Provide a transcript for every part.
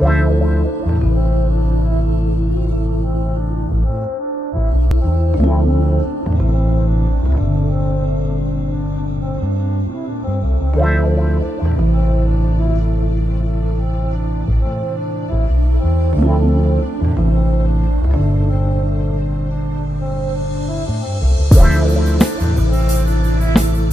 Wow.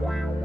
Wow.